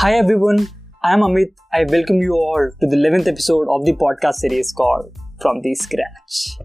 Hi everyone, I am Amit. I welcome you all to the 11th episode of the podcast series called From the Scratch.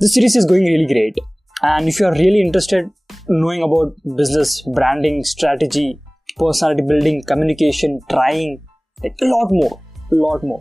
This series is going really great, and if you are really interested knowing about business, branding, strategy, personality building, communication, trying, like a lot more, a lot more.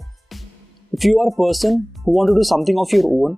If you are a person who want to do something of your own,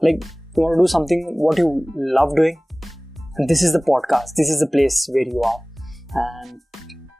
like you want to do something what you love doing, this is the podcast. This is the place where you are, and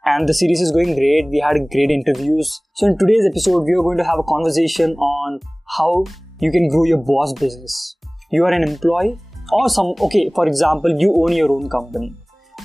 and the series is going great. We had great interviews. So, in today's episode, we are going to have a conversation on how you can grow your boss business. You are an employee, or some, okay, for example, you own your own company,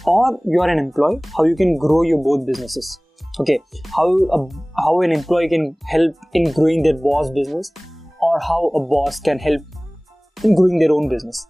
or you are an employee, how you can grow your both businesses. Okay, how, a, how an employee can help in growing their boss business, or how a boss can help in growing their own business.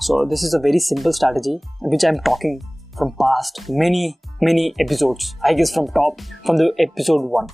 So, this is a very simple strategy which I'm talking from past many many episodes. I guess from top from the episode 1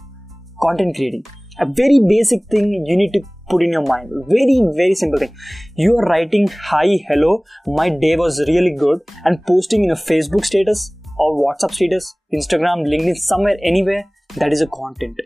content creating. A very basic thing you need to put in your mind. Very very simple thing. You are writing hi hello my day was really good and posting in a facebook status or whatsapp status instagram linkedin somewhere anywhere that is a content.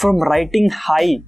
From writing hi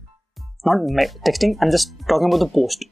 not texting i'm just talking about the post.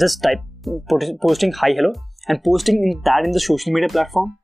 Just type posting hi hello and posting in that in the social media platform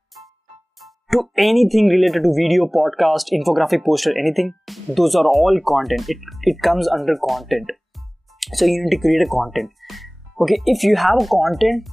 to anything related to video, podcast, infographic, poster, anything, those are all content. It, it comes under content. So you need to create a content. Okay, if you have a content,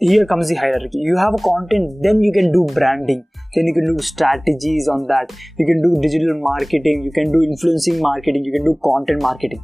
here comes the hierarchy. You have a content, then you can do branding, then you can do strategies on that. You can do digital marketing, you can do influencing marketing, you can do content marketing.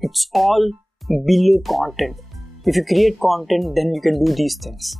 It's all below content. If you create content, then you can do these things.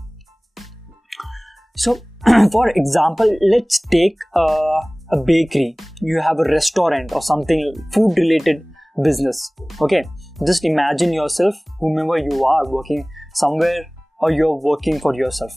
So for example, let's take uh, a bakery. You have a restaurant or something food related business. Okay, just imagine yourself, whomever you are, working somewhere or you're working for yourself.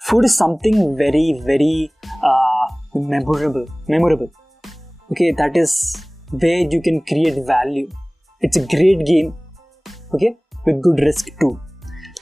Food is something very, very uh, memorable. Memorable. Okay, that is where you can create value. It's a great game. Okay, with good risk too.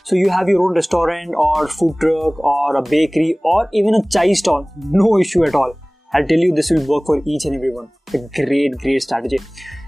So you have your own restaurant or food truck or a bakery or even a chai stall, no issue at all. I'll tell you this will work for each and everyone. A great, great strategy.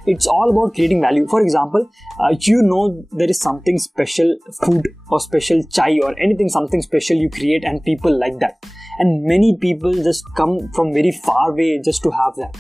It's all about creating value. For example, uh, you know there is something special food or special chai or anything, something special you create and people like that. And many people just come from very far away just to have that.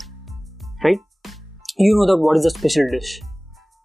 Right? You know that what is the special dish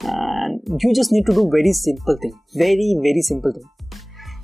and you just need to do very simple thing. Very very simple thing.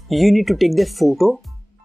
You need to take the photo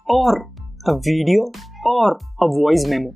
or a video or a voice memo.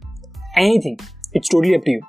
Anything. It's totally up to you.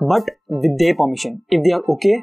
But with their permission. If they are okay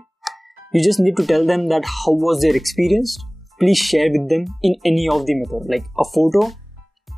you just need to tell them that how was their experience. Please share with them in any of the method. Like a photo.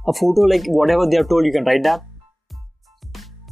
A photo like whatever they are told you can write that.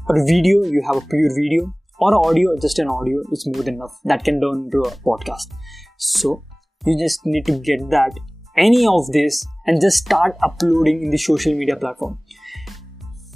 Or a video you have a pure video or audio just an audio is more than enough that can turn into a podcast. So you just need to get that any of this and just start uploading in the social media platform.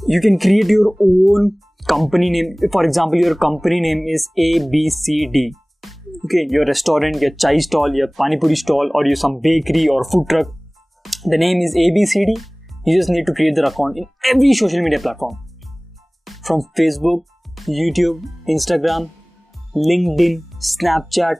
You can create your own company name. For example your company name is abcd okay your restaurant your chai stall your pani puri stall or your some bakery or food truck. The name is abcd you just need to create their account in every social media platform. From facebook YouTube, Instagram, LinkedIn, Snapchat,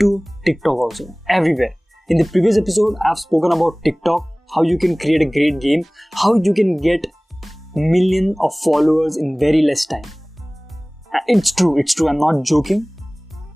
to TikTok also. Everywhere. In the previous episode, I've spoken about TikTok, how you can create a great game, how you can get million of followers in very less time. It's true, it's true, I'm not joking.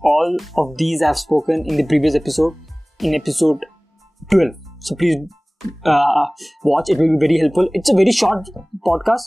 All of these I've spoken in the previous episode, in episode 12. So please uh, watch, it will be very helpful. It's a very short podcast,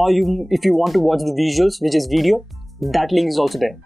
or you if you want to watch the visuals which is video that link is also there.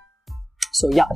So yeah.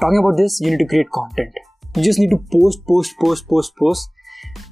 Talking about this you need to create content. You just need to post post post post post.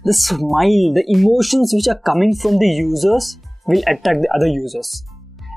The smile the emotions which are coming from the users will attract the other users.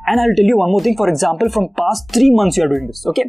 And i'll tell you one more thing. For example from past three months you are doing this okay?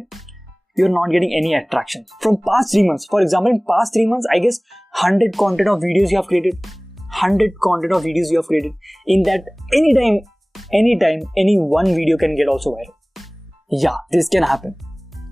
You're not getting any attraction. From past three months for example in past three months i guess 100 content of videos you have created. 100 content of videos you have created. In that anytime anytime any one video can get also viral. Yeah this can happen.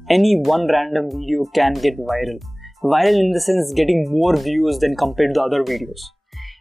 Any one random video can get viral. Viral in the sense getting more views than compared to other videos.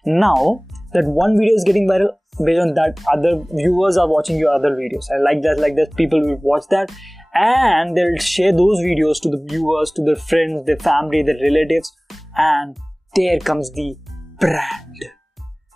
Now that one video is getting viral based on that other viewers are watching your other videos. I like that like that people will watch that and they'll share those videos to the viewers to their friends their family their relatives and there comes the brand.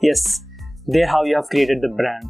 Yes there how you have created the brand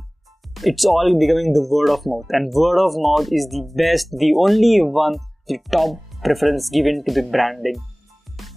it's all becoming the word of mouth. And word of mouth is the best the only one the top preference given to the branding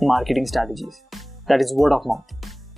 marketing strategies. That is word of mouth.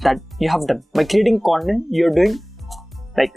That you have done. By creating content you're doing like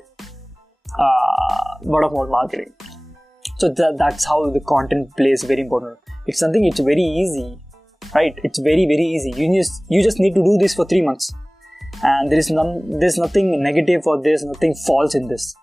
uh, word of mouth marketing. So th- that's how the content plays very important. It's something it's very easy right? It's very very easy. You just you just need to do this for three months. And there is none there's nothing negative or there's nothing false in this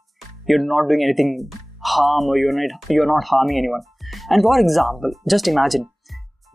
you're not doing anything harm or you're not you're not harming anyone. And for example just imagine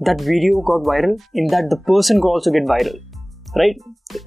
that video got viral in that the person could also get viral right?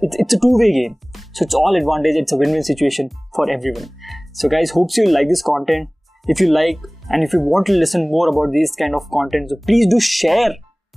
It's, it's a two-way game. So it's all advantage it's a win-win situation for everyone. So guys hopes you like this content. If you like and if you want to listen more about these kind of content so please do share.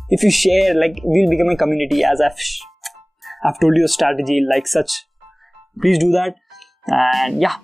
If you share like we'll become a community as i've sh- i've told you a strategy like such. Please do that. And yeah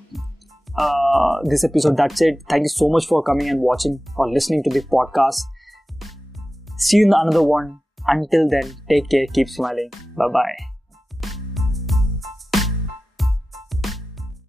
uh, this episode that's it. Thank you so much for coming and watching or listening to the podcast. See you in another one. Until then take care. Keep smiling. Bye bye